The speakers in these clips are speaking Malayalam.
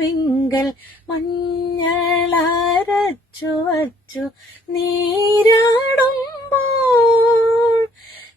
വിങ്കൽ മഞ്ഞളരച്ചു വച്ചു നീരാടുമ്പോൾ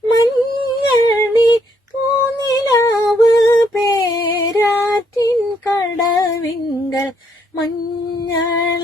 മഞ്ഞണി പൂനിലാവ് പേരാറ്റിൻ കടവിങ്കൽ മഞ്ഞളരച്ചു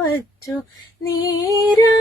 വച്ചു നീരാ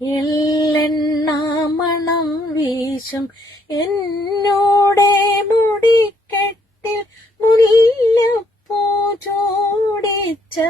എല്ലെണ്ണ മണം വീശും. എന്നോടെ മുടിക്കെട്ടിൽ മുല്ലപ്പൂ ചൂടിച്ച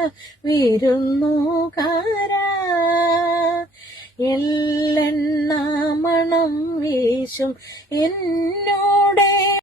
വിരുന്നുകാര എല്ലെണ്ണാമണം വീശും. വീശും